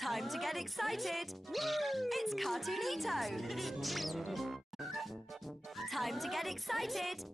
Time to get excited. It's Cartoonito. Time to get excited.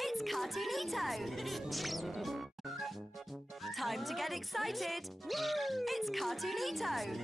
It's Cartoonito. Time to get excited. It's Cartoonito.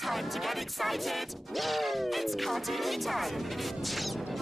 Time to get excited. It's Cartoonito.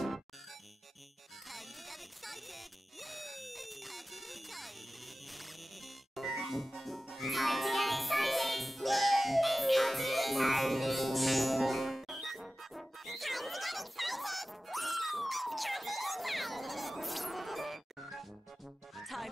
Time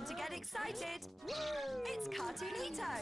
to get excited. It's Cartoonito.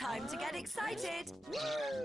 Time to get excited.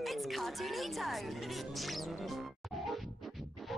It's Cartoonito.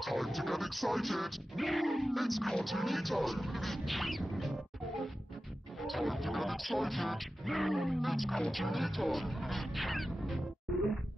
Time to get excited! It's cartoony time! Time to get excited! It's cartoony time! That's.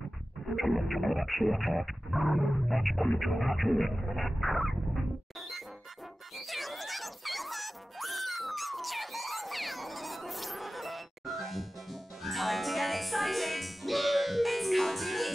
Time to get excited! It's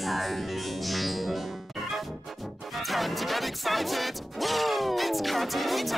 Cartoonito to get excited. It's Cartoonito.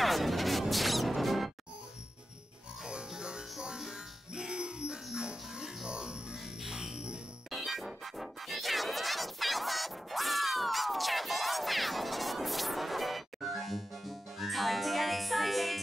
Time to get excited.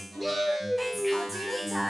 It's Cartoonito.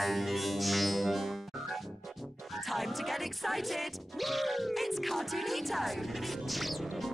Time to get excited. It's Cartoonito.